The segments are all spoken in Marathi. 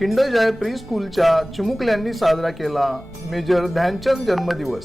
किंडरजॉय प्री स्कूलच्या चिमुकल्यांनी साजरा केला मेजर ध्यानचंद जन्मदिवस.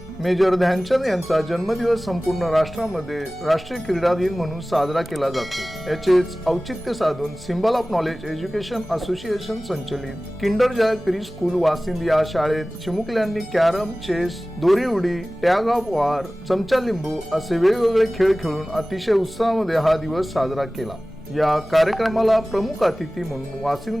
मेजर ध्यानचंद यांचा जन्मदिवस संपूर्ण राष्ट्रामध्ये राष्ट्रीय क्रीडा दिन म्हणून साजरा केला जातो. याचेच औचित्य साधून symbol of knowledge education association संचलित kinder Jai pre school Vasind या शाळेत चिमुकल्यांनी कॅरम चेस दोरी उडी टॅग ऑफ वॉर चमचा लिंबू असे वेगवेगळे खेळ खेळून अतिशय उत्साहामध्ये हा दिवस साजरा केला. या कार्यक्रमाला प्रमुख अतिथी म्हणून वासिन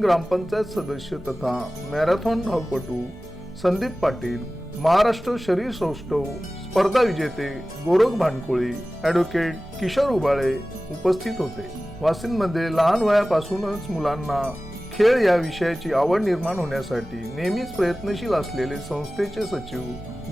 ग्रामपंचायत सदस्य तथा मॅरेथॉन धावपटू संदीप पाटील महाराष्ट्र शरीर सौष्ठव स्पर्धा विजेते गोरख भांडकोळी ॲडव्होकेट किशोर उबाळे उपस्थित होते. वासिनमध्ये लहान वयापासूनच मुलांना खेळ या विषयाची आवड निर्माण होण्यासाठी नेहमीच प्रयत्नशील असलेले संस्थेचे सचिव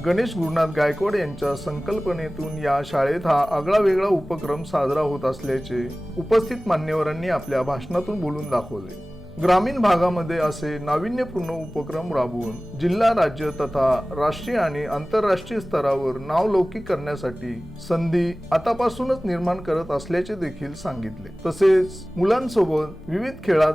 गणेश गुरुनाथ गायकवाड यांच्या संकल्पनेतून या शाळेत हा आगळा वेगळा उपक्रम साजरा होत असल्याचे उपस्थित मान्यवरांनी आपल्या भाषणातून बोलून दाखवले. ग्रामीण भागामध्ये असे नाविन्यपूर्ण उपक्रम राबवून जिल्हा राज्य तथा राष्ट्रीय आणि आंतरराष्ट्रीय स्तरावर नावलौकिक करण्यासाठी संधी आतापासूनच निर्माण करत असल्याचे देखील सांगितले. तसेच मुलांसोबत विविध खेळात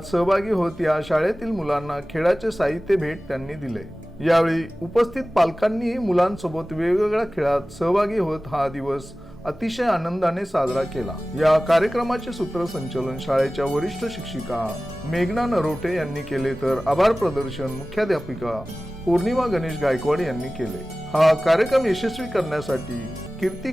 सहभागी होत या शाळेतील मुलांना खेळाचे साहित्य भेट त्यांनी दिले. यावेळी उपस्थित पालकांनीही मुलांसोबत वेगवेगळ्या खेळात सहभागी होत हा दिवस अतिशय आनंदाने साजरा केला. या कार्यक्रमाचे सूत्रसंचलन शाळेच्या वरिष्ठ शिक्षिका मेघना नरोटे यांनी केले तर आभार प्रदर्शन मुख्याध्यापिका पौर्णिमा गणेश गायकवाड यांनी केले. हा कार्यक्रम यशस्वी करण्यासाठी कीर्ती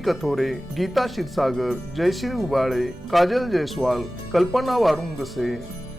कथोरे गीता क्षीरसागर जयश्री उबाळे काजल जयस्वाल कल्पना वारुंगसे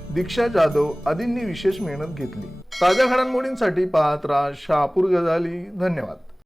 दीक्षा जाधव आदींनी विशेष मेहनत घेतली. ताज्या घडामोडींसाठी पाहत राहा शहापूर गजाली. धन्यवाद.